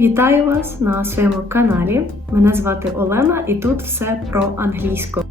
Вітаю вас на своєму каналі. Мене звати Олена, і тут все про англійську.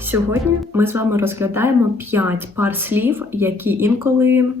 Сьогодні ми з вами розглядаємо 5 пар слів, які інколи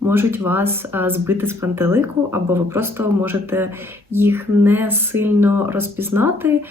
можуть вас е, збити з пантелику, або ви просто можете їх не сильно розпізнати е,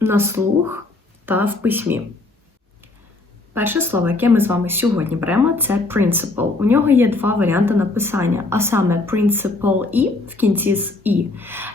на слух та в письмі. Перше слово, яке ми з вами сьогодні беремо, це principal. У нього є два варіанти написання, а саме principal і в кінці з і,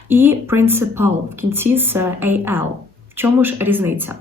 і principal в кінці з al. В чому ж різниця?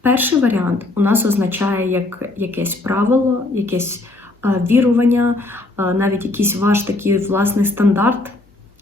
Перший варіант у нас означає як якесь правило, якесь е, вірування, е, навіть якийсь ваш такий власний стандарт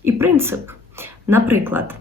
і принцип. Наприклад,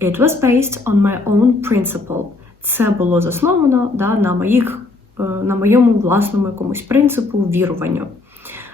it was based on my own principle. Це було засновано да, на моїх на моєму власному якомусь принципу віруванню.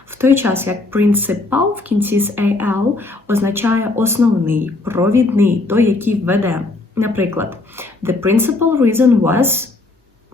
В той час, як principal в кінці з AL означає основний, провідний, той, який веде. Наприклад, the principal reason was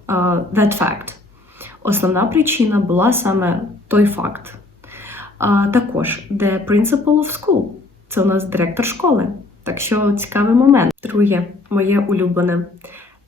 uh, that fact. Основна причина була саме той факт. А, також the principal of school. Це у нас директор школи. Так що цікавий момент. Друге, моє улюблене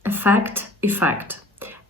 effect, effect.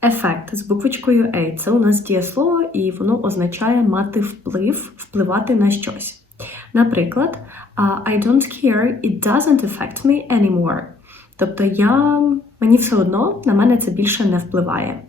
Ефект з буквочкою A це у нас дієслово, і воно означає мати вплив, впливати на щось. Наприклад, I don't care, it doesn't affect me anymore. Тобто я, мені все одно на мене це більше не впливає.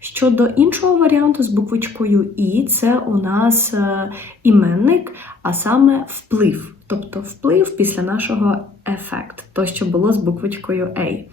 Щодо іншого варіанту з буквочкою І, це у нас е, іменник, а саме вплив. Тобто вплив після нашого ефект, то, що було з буквочкою A.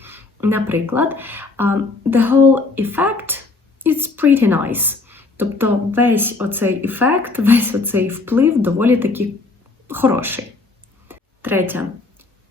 Наприклад, um, the whole effect is pretty nice. Тобто весь оцей ефект, весь оцей вплив доволі таки хороший. Третє.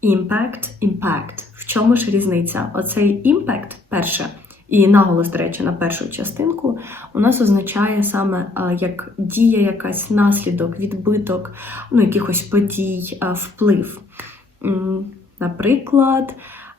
Impact, impact. В чому ж різниця? Оцей impact, перше, і наголос, до речі, на першу частинку, у нас означає саме як дія, якась наслідок, відбиток, ну, якихось подій, вплив. Наприклад,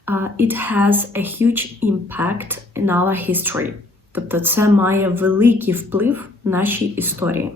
а, it has a huge impact in our history. Тобто це має великий вплив в нашій історії.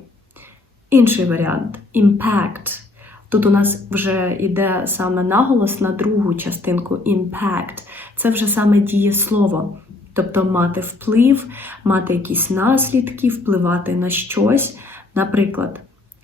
Інший варіант impact. Тут у нас вже йде саме наголос на другу частинку impact. Це вже саме дієслово. Тобто мати вплив, мати якісь наслідки, впливати на щось. Наприклад,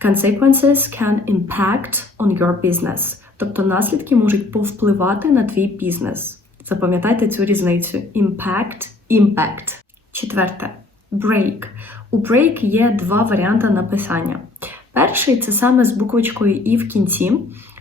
consequences can impact on your business. Тобто наслідки можуть повпливати на твій бізнес. Запам'ятайте цю різницю: impact, impact. Четверте break. У break є два варіанти написання. Перший це саме з буквочкою І в кінці.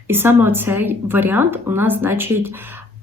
І саме цей варіант у нас значить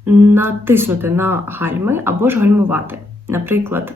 натиснути на гальми або ж гальмувати. Наприклад,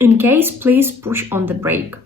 in case, please push on the brake. В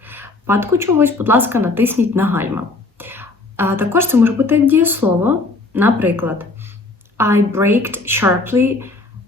випадку чогось, будь ласка, натисніть на гальма. А також це може бути дієслово. Наприклад, I braked sharply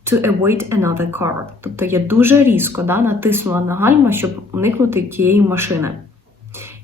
to avoid another car. Тобто я дуже різко да, натиснула на гальма, щоб уникнути тієї машини.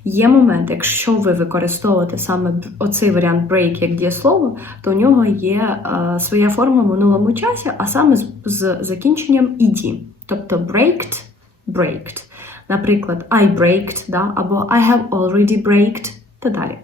Є момент, якщо ви використовуєте саме оцей варіант break як дієслово, то у нього є е, своя форма в минулому часі, а саме з, з закінченням ed. Тобто braked, braked. Наприклад, I braked, да, або I have already braked та далі.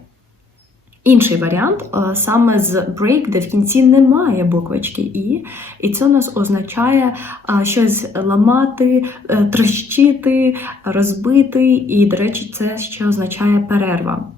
Інший варіант е, саме з break, де в кінці немає буквочки І, і це у нас означає е, щось ламати, е, трощити, розбити, і, до речі, це ще означає перерва.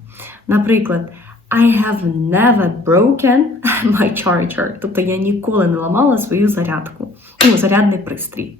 Наприклад, I have never broken my charger. Тобто я ніколи не ламала свою зарядку, ну, зарядний пристрій.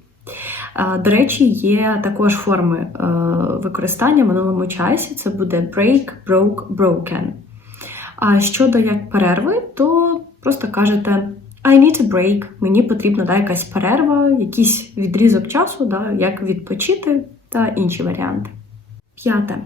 До речі, є також форми використання в минулому часі: це буде break, broke, broken. А щодо як перерви, то просто кажете I need a break, мені потрібна да, якась перерва, якийсь відрізок часу, да, як відпочити та інші варіанти. П'яте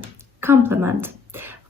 комплімент.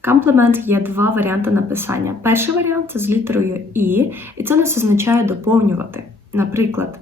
Комплімент є два варіанти написання. Перший варіант це з літерою І, і це нас означає доповнювати. Наприклад,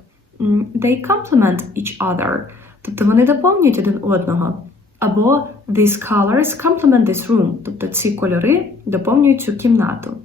they compliment each other, тобто вони доповнюють один одного. Або these colors complement this room, тобто ці кольори доповнюють цю кімнату.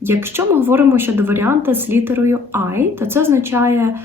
Якщо ми говоримо щодо варіанта з літерою I, то це означає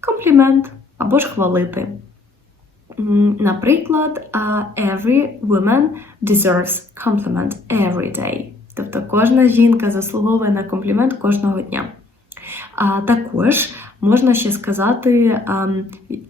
комплімент або ж хвалити. Наприклад, every woman deserves compliment every day. Тобто кожна жінка заслуговує на комплімент кожного дня. А також можна ще сказати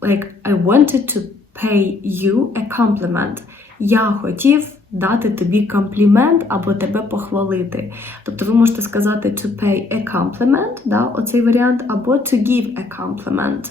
like I wanted to pay you a compliment. Я хотів дати тобі комплімент або тебе похвалити. Тобто ви можете сказати to pay a compliment, да, оцей варіант, або to give a compliment.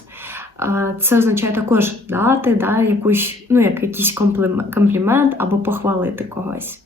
Це означає також дати да, якусь, ну, як якийсь комплімент, або похвалити когось.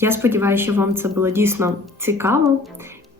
Я сподіваюся, що вам це було дійсно цікаво.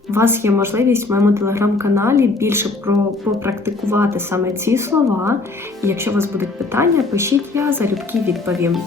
У вас є можливість в моєму телеграм-каналі більше про попрактикувати саме ці слова. І якщо у вас будуть питання, пишіть я залюбки відповім.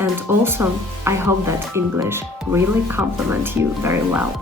And also, I hope that English really compliment you very well.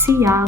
See ya!